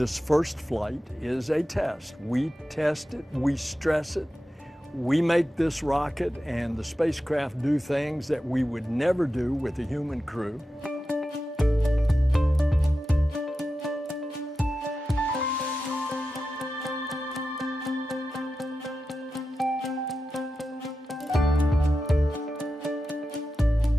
This first flight is a test. We test it, we stress it, we make this rocket and the spacecraft do things that we would never do with a human crew.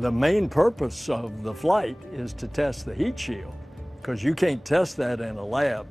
The main purpose of the flight is to test the heat shield because you can't test that in a lab.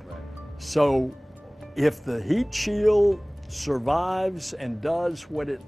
So if the heat shield survives and does what it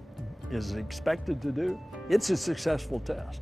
is expected to do, it's a successful test.